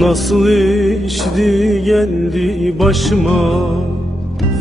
Nasıl işti geldi başıma?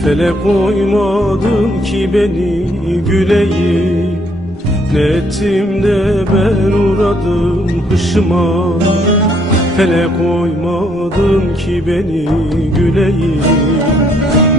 Felek koymadın ki beni güleyim Ne ettim de ben uğradım hışıma. Felek koymadın ki beni güleyim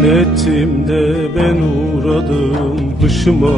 Ne ettim de ben uğradım hışıma.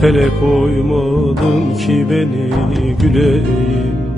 Felek koymadın ki beni güleyim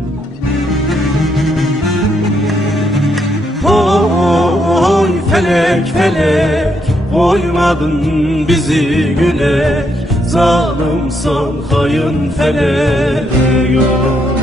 felek felek Koymadın bizi gülek Zalimsan hayın felek yok.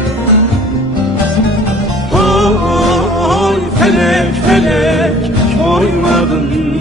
Oy felek felek Koymadın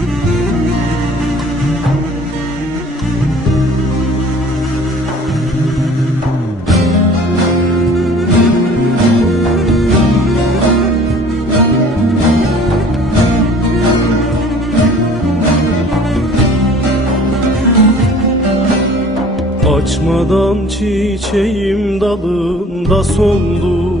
Açmadan çiçeğim dalında soldu.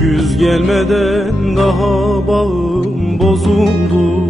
Güz gelmeden daha bağım bozuldu.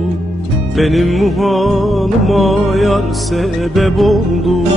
Benim muhalıma yar sebep oldu.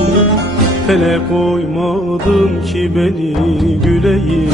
Hele koymadın ki beni güleyim.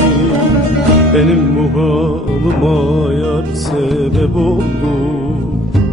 Benim muhalıma yar sebep oldu.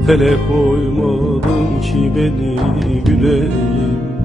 Hele koymadın ki beni güleyim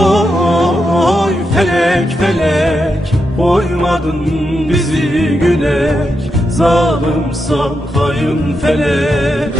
Oy felek felek Koymadın bizi gülek Zalimsan hayın felek.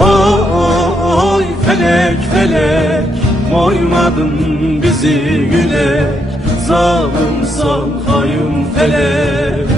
Oy felek felek Koymadın bizi gülek Zalimsan hayın felek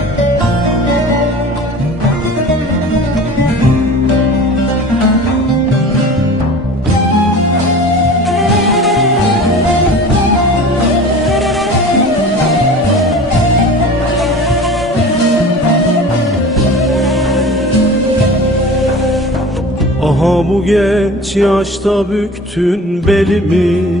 yok Aha bu genç yaşta büktün belimi.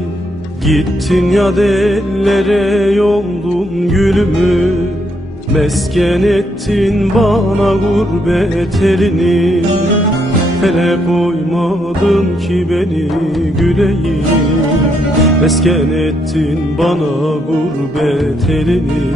Gittin ya dellere yoldun gülümü. Mesken ettin bana gurbet elini. Hele koymadın ki beni güleyim. Mesken ettin bana gurbet elini.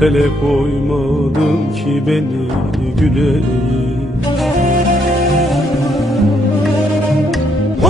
Hele koymadın ki beni güleyim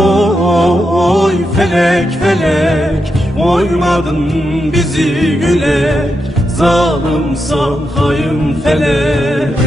Oy felek felek Koymadın bizi gülek. Zalimsan hayın felek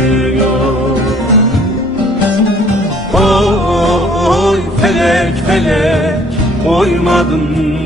Oy felek felek Koymadın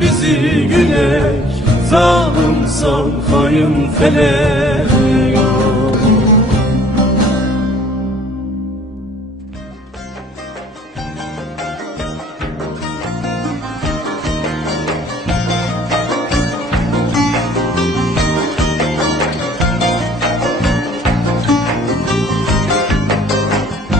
bizi gülek. Zalimsan hayın felek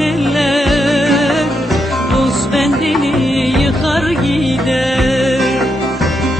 seller Dost bendini yıkar gider.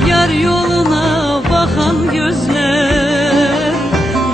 Yar yoluna bakan gözler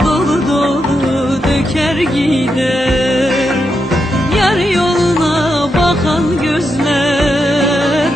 Dolu dolu döker gider. Yar yoluna bakan gözler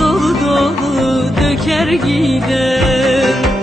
Dolu dolu döker gider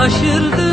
Şaşırdım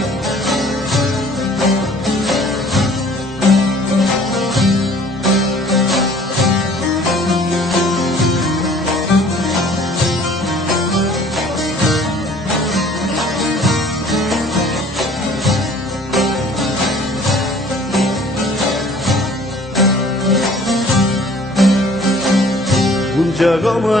Bunca gamı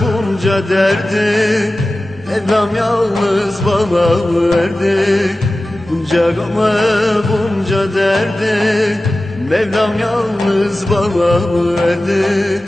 bunca derdi Mevlam yalnız bana verdi. Bunca gamı bunca derdi Mevlam yalnız bana verdi.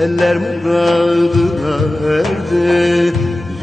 Eller muradına erdi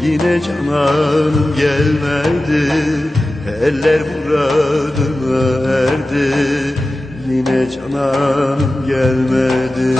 Yine cananım gelmedi. Eller muradına erdi Yine cananım gelmedi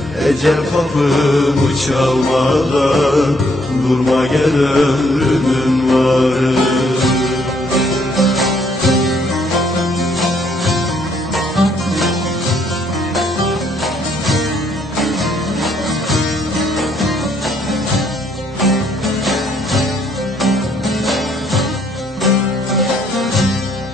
Ecel kapımı çalmadan Durma gel ömrümün varı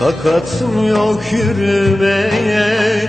Takatım yok yürümeye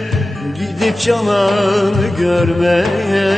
Gidip cananı görmeye.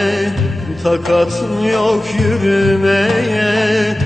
Takatım yok yürümeye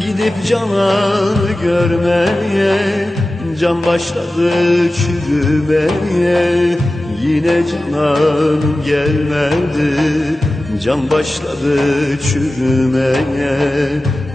Gidip cananı görmeye. Can başladı çürümeye Yine cananım gelmedi. Can başladı çürümeye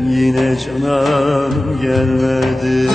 Yine cananım gelmedi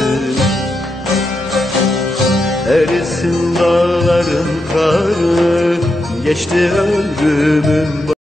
Erisin dağların karı Geçti ömrümün